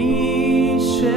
Michel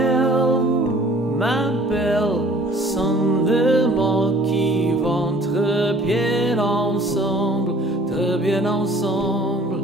m'appelle, sonnement qui vont très bien ensemble, très bien ensemble.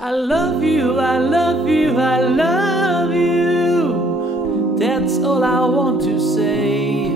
I love you, I love you, I love you. That's all I want to say.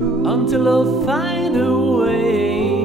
Until I find a way,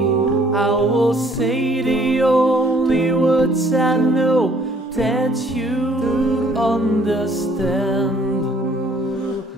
I will say the only words I know that you understand.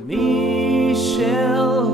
Michel,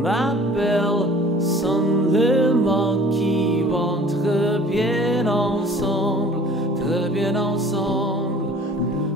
ma belle, sont le mot qui vont très bien ensemble, très bien ensemble.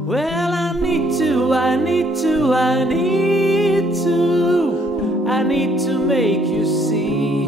Well, I need to, I need to, I need to, I need to make you see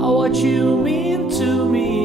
what you mean to me.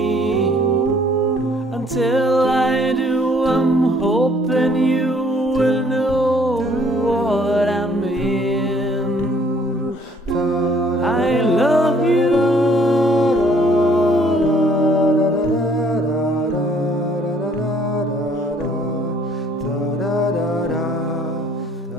Until I do, I'm hoping you will know what I mean. I love you.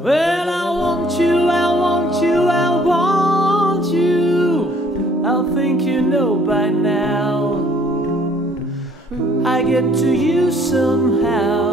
Well, I want you, I want you, I want you. I think you know by now. Get to you somehow.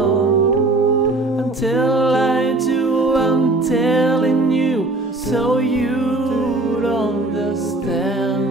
Until I do, I'm telling you so you'd understand.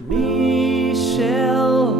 Michel,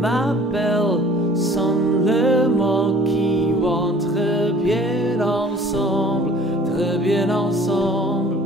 ma belle, sont le mot qui vont très bien ensemble, très bien ensemble.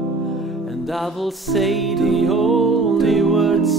And I will say the only words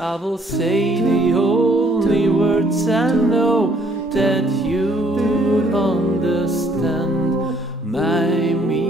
I will say the only words I know that you'd understand my meaning.